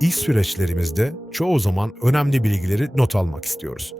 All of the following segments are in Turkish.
İş süreçlerimizde çoğu zaman önemli bilgileri not almak istiyoruz.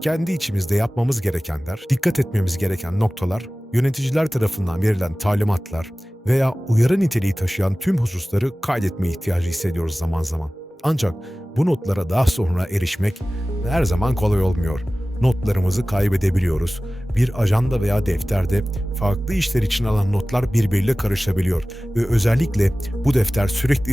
Kendi içimizde yapmamız gerekenler, dikkat etmemiz gereken noktalar, yöneticiler tarafından verilen talimatlar veya uyarı niteliği taşıyan tüm hususları kaydetme ihtiyacı hissediyoruz zaman zaman. Ancak bu notlara daha sonra erişmek her zaman kolay olmuyor. Notlarımızı kaybedebiliyoruz. Bir ajanda veya defterde farklı işler için alan notlar birbiriyle karışabiliyor ve özellikle bu defter sürekli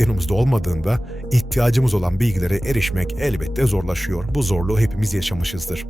yanımızda olmadığında ihtiyacımız olan bilgilere erişmek elbette zorlaşıyor. Bu zorluğu hepimiz yaşamışızdır.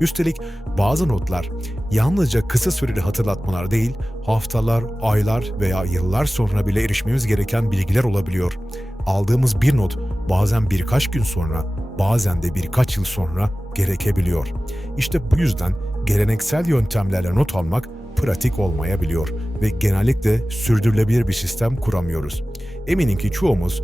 Üstelik bazı notlar yalnızca kısa süreli hatırlatmalar değil, haftalar, aylar veya yıllar sonra bile erişmemiz gereken bilgiler olabiliyor. Aldığımız bir not bazen birkaç gün sonra, bazen de birkaç yıl sonra gerekebiliyor. İşte bu yüzden geleneksel yöntemlerle not almak pratik olmayabiliyor ve genellikle sürdürülebilir bir sistem kuramıyoruz. Eminim ki çoğumuz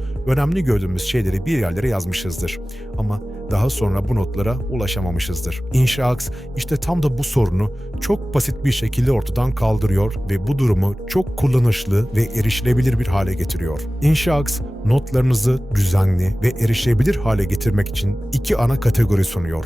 önemli gördüğümüz şeyleri bir yerlere yazmışızdır. Ama daha sonra bu notlara ulaşamamışızdır. InşaAx işte tam da bu sorunu çok basit bir şekilde ortadan kaldırıyor ve bu durumu çok kullanışlı ve erişilebilir bir hale getiriyor. InşaAx notlarınızı düzenli ve erişilebilir hale getirmek için iki ana kategori sunuyor.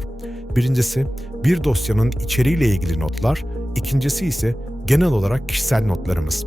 Birincisi bir dosyanın içeriğiyle ilgili notlar, ikincisi ise genel olarak kişisel notlarımız.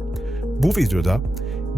Bu videoda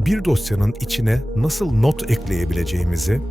bir dosyanın içine nasıl not ekleyebileceğimizi,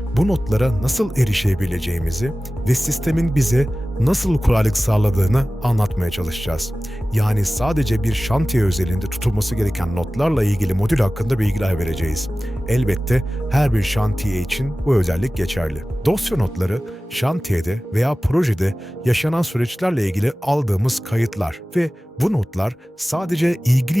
bu notlara nasıl erişebileceğimizi ve sistemin bize nasıl kolaylık sağladığını anlatmaya çalışacağız. Yani sadece bir şantiye özelinde tutulması gereken notlarla ilgili modül hakkında bilgiler vereceğiz. Elbette her bir şantiye için bu özellik geçerli. Dosya notları şantiyede veya projede yaşanan süreçlerle ilgili aldığımız kayıtlar ve bu notlar sadece ilgili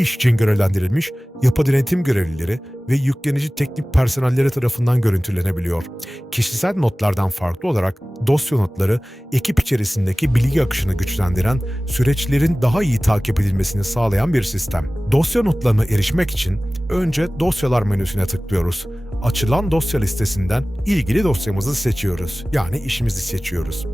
için görevlendirilmiş yapı denetim görevlileri ve yüklenici teknik personelleri tarafından görüntülenebiliyor. Kişisel notlardan farklı olarak dosya notları ekip içerisindeki bilgi akışını güçlendiren, süreçlerin daha iyi takip edilmesini sağlayan bir sistem. Dosya notlarına erişmek için önce dosyalar menüsüne tıklıyoruz. Açılan dosya listesinden ilgili dosyamızı seçiyoruz. Yani işimizi seçiyoruz.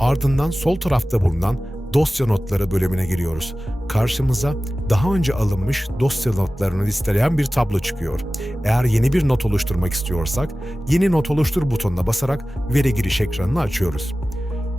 Ardından sol tarafta bulunan dosya notları bölümüne giriyoruz. Karşımıza daha önce alınmış dosya notlarını listeleyen bir tablo çıkıyor. Eğer yeni bir not oluşturmak istiyorsak, yeni not oluştur butonuna basarak veri giriş ekranını açıyoruz.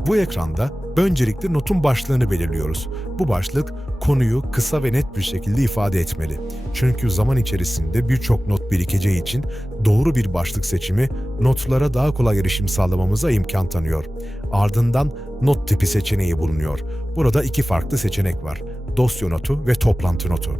Bu ekranda öncelikle notun başlığını belirliyoruz. Bu başlık konuyu kısa ve net bir şekilde ifade etmeli. Çünkü zaman içerisinde birçok not birikeceği için doğru bir başlık seçimi notlara daha kolay erişim sağlamamıza imkan tanıyor. Ardından not tipi seçeneği bulunuyor. Burada iki farklı seçenek var. Dosya notu ve toplantı notu.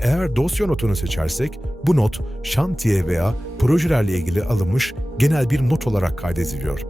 Eğer dosya notunu seçersek bu not şantiye veya projelerle ilgili alınmış genel bir not olarak kaydediliyor.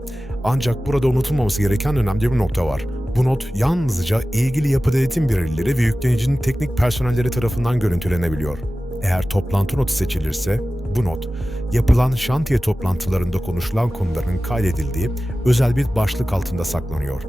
Ancak burada unutulmaması gereken önemli bir nokta var. Bu not yalnızca ilgili yapı denetim bireyleri ve yüklenicinin teknik personelleri tarafından görüntülenebiliyor. Eğer toplantı notu seçilirse bu not, yapılan şantiye toplantılarında konuşulan konuların kaydedildiği özel bir başlık altında saklanıyor.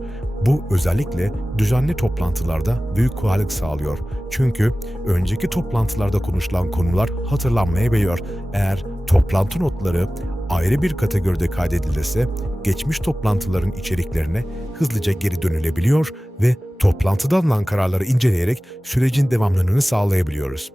Bu özellikle düzenli toplantılarda büyük kolaylık sağlıyor. Çünkü önceki toplantılarda konuşulan konular hatırlanmayabiliyor. Eğer toplantı notları ayrı bir kategoride kaydedilirse geçmiş toplantıların içeriklerine hızlıca geri dönülebiliyor ve toplantıda alınan kararları inceleyerek sürecin devamlılığını sağlayabiliyoruz.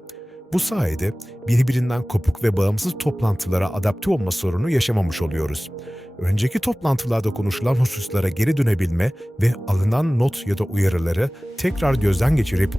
Bu sayede birbirinden kopuk ve bağımsız toplantılara adapte olma sorunu yaşamamış oluyoruz. Önceki toplantılarda konuşulan hususlara geri dönebilme ve alınan not ya da uyarıları tekrar gözden geçirip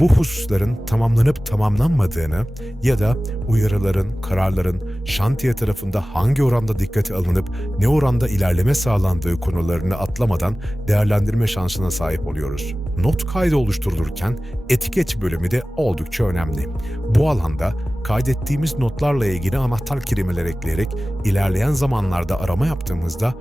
bu hususların tamamlanıp tamamlanmadığını ya da uyarıların, kararların şantiye tarafında hangi oranda dikkate alınıp ne oranda ilerleme sağlandığı konularını atlamadan değerlendirme şansına sahip oluyoruz. Not kaydı oluşturulurken etiket bölümü de oldukça önemli. Bu alanda kaydettiğimiz notlarla ilgili anahtar kelimeler ekleyerek ilerleyen zamanlarda arama yaptığımızda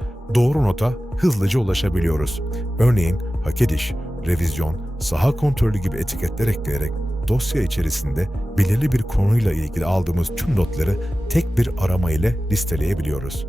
doğru nota hızlıca ulaşabiliyoruz. Örneğin hak ediş, revizyon, saha kontrolü gibi etiketler ekleyerek dosya içerisinde belirli bir konuyla ilgili aldığımız tüm notları tek bir arama ile listeleyebiliyoruz.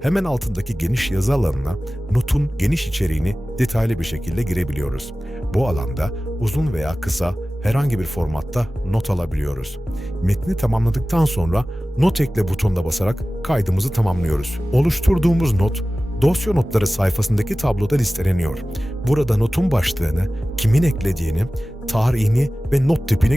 Hemen altındaki geniş yazı alanına notun geniş içeriğini detaylı bir şekilde girebiliyoruz. Bu alanda uzun veya kısa herhangi bir formatta not alabiliyoruz. Metni tamamladıktan sonra not ekle butonuna basarak kaydımızı tamamlıyoruz. Oluşturduğumuz not dosya notları sayfasındaki tabloda listeleniyor. Burada notun başlığını, kimin eklediğini, tarihini ve not tipini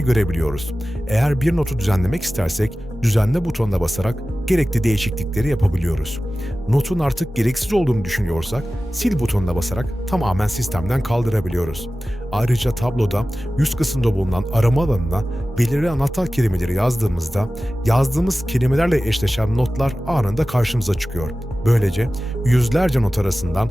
görebiliyoruz. Eğer bir notu düzenlemek istersek düzenle butonuna basarak gerekli değişiklikleri yapabiliyoruz. Notun artık gereksiz olduğunu düşünüyorsak sil butonuna basarak tamamen sistemden kaldırabiliyoruz. Ayrıca tabloda üst kısımda bulunan arama alanına belirli anahtar kelimeleri yazdığımızda yazdığımız kelimelerle eşleşen notlar anında karşımıza çıkıyor. Böylece yüzlerce not arasından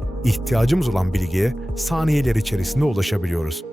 ihtiyacımız olan bilgiye saniyeler içerisinde ulaşabiliyoruz.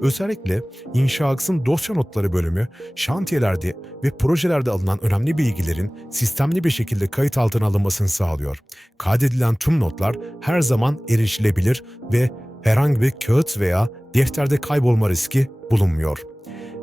Özellikle İnşaats'ın dosya notları bölümü şantiyelerde ve projelerde alınan önemli bilgilerin sistemli bir şekilde kayıt altına alınmasını sağlıyor. Kaydedilen tüm notlar her zaman erişilebilir ve herhangi bir kağıt veya defterde kaybolma riski bulunmuyor.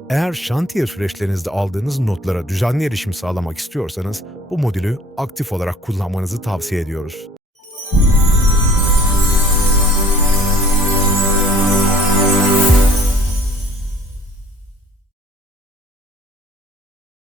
Eğer şantiye süreçlerinizde aldığınız notlara düzenli erişim sağlamak istiyorsanız bu modülü aktif olarak kullanmanızı tavsiye ediyoruz.